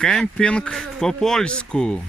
Кемпінг по польську.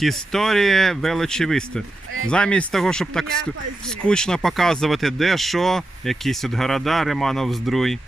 Історія величевиста. Замість того, щоб так скучно показувати, де що, якісь от города Риманов Здруй,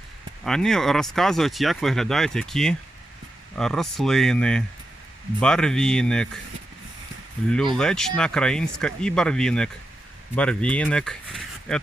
вони розказують, як виглядають які рослини, барвіник, люлечна країнська і барвіник. Барвіник.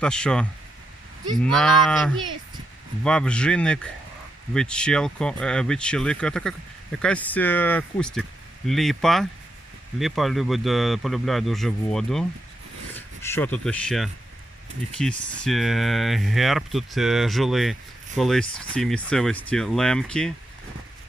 Це що? На вавжиник, вичелко, е, вичелика. Це якась е, кустик. Ліпа. Ліпа любить, е, полюбляє дуже воду. Що тут ще? Якийсь герб. Тут жили колись в цій місцевості лемки.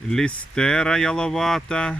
Лістера яловата.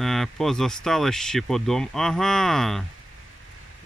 Е, Позосталищі по дому. Ага.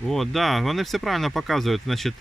О, да, вони все правильно показують. Значить,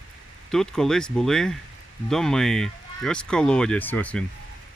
тут колись були доми. І ось колодязь, ось він.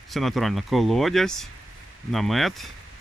Все натурально. Колодязь, намет,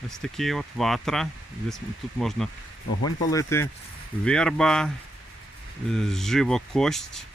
ось такий от ватра. Десь Тут можна огонь палити, верба, е, живокость.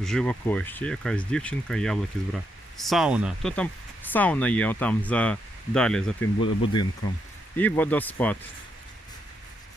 Живокость. Якась дівчинка, яблуки збирає. Сауна. То там сауна є, отам за, далі за тим будинком. І водоспад.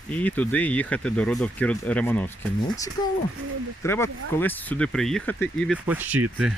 І туди їхати до родовки Род- Романовські. Ну, цікаво. Треба колись сюди приїхати і відпочити.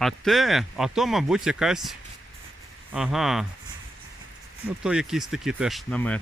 А те, а то, мабуть, якась. Ага. Ну, то якийсь такий теж намет.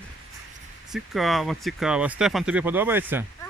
Цікаво, цікаво. Стефан, тобі подобається? Ага.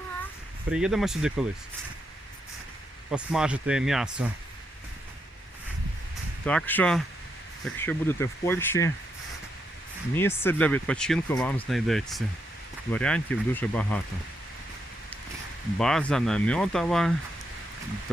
Приїдемо сюди колись. Посмажити м'ясо. Так що, якщо будете в Польщі, місце для відпочинку вам знайдеться. Варіантів дуже багато. База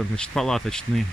значить, палаточний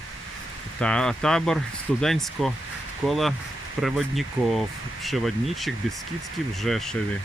та, табор студентського кола приводників, приводничих Біскітських в Жешеві.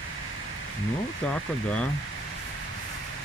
Ну, так, о, да.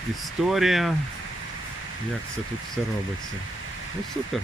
Історія. Як це тут все робиться? Ну супер.